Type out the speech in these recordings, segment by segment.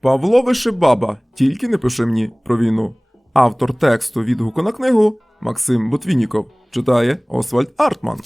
Павло Вишибаба, тільки не пиши мені про війну. Автор тексту відгуку на книгу Максим Ботвініков. Читає Освальд Артман.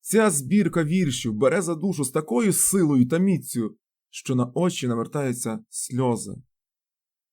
Ця збірка віршів бере за душу з такою силою та міцю, що на очі навертаються сльози.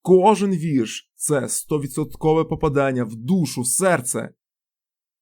Кожен вірш це стовідсоткове попадання в душу, серце.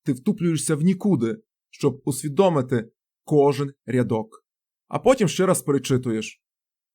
Ти втуплюєшся в нікуди, щоб усвідомити кожен рядок. А потім ще раз перечитуєш.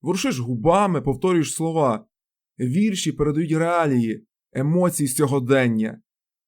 Ворушиш губами, повторюєш слова. Вірші передають реалії, емоції сьогодення.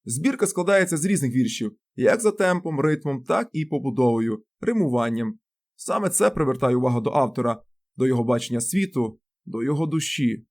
Збірка складається з різних віршів, як за темпом, ритмом, так і побудовою, римуванням. Саме це привертає увагу до автора, до його бачення світу, до його душі.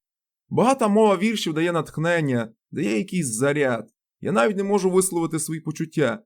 Багата мова віршів дає натхнення, дає якийсь заряд. Я навіть не можу висловити свої почуття.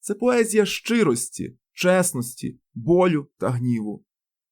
Це поезія щирості, чесності, болю та гніву.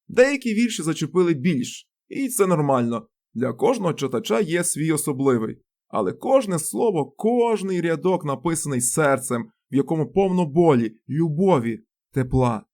Деякі вірші зачепили більш, і це нормально. Для кожного читача є свій особливий. Але кожне слово, кожний рядок написаний серцем, в якому повно болі, любові, тепла.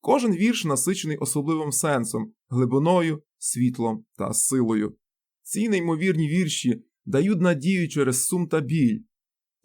Кожен вірш насичений особливим сенсом, глибиною, світлом та силою. Ці неймовірні вірші дають надію через сум та біль.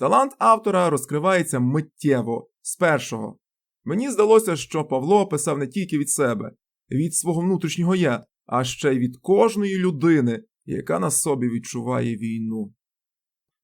Талант автора розкривається миттєво, з першого. Мені здалося, що Павло писав не тільки від себе, від свого внутрішнього я, а ще й від кожної людини, яка на собі відчуває війну.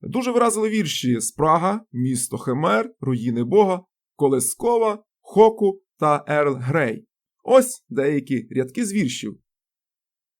Дуже вразили вірші Спрага, Місто Химер, Руїни Бога, Колескова, Хоку та Ерл Грей. Ось деякі рядки з віршів.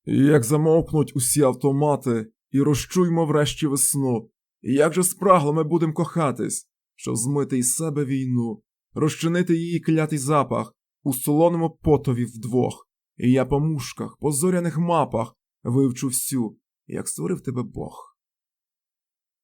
Як замовкнуть усі автомати, і розчуймо врешті весну, як же спрагло ми будем кохатись, щоб змити із себе війну, розчинити її клятий запах у солоному потові вдвох, і я по мушках, по зоряних мапах вивчу всю, як створив тебе Бог.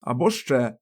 Або ще,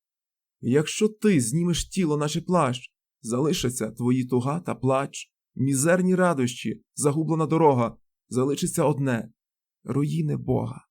якщо ти знімеш тіло, наче плащ, залишаться твої туга та плач, мізерні радощі, загублена дорога, залишиться одне руїни Бога.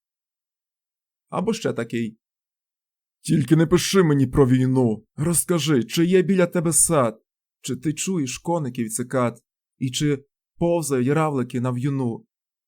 Або ще такий. Тільки не пиши мені про війну. Розкажи, чи є біля тебе сад, чи ти чуєш коників цикад, і чи повзають равлики на в'юну,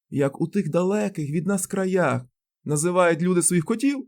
як у тих далеких від нас краях називають люди своїх котів?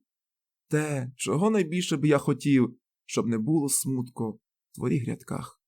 Те, чого найбільше б я хотів, щоб не було смутку в твоїх рядках.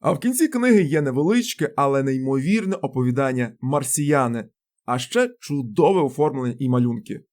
А в кінці книги є невеличке, але неймовірне оповідання марсіяни, а ще чудове оформлення і малюнки.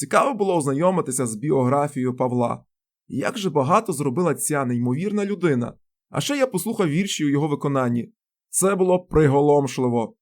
Цікаво було ознайомитися з біографією Павла. Як же багато зробила ця неймовірна людина. А ще я послухав вірші у його виконанні. Це було приголомшливо.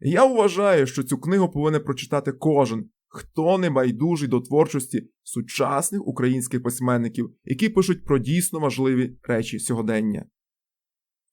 Я вважаю, що цю книгу повинен прочитати кожен, хто не байдужий до творчості сучасних українських письменників, які пишуть про дійсно важливі речі сьогодення.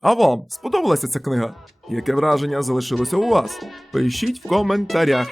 А вам сподобалася ця книга? Яке враження залишилося у вас? Пишіть в коментарях.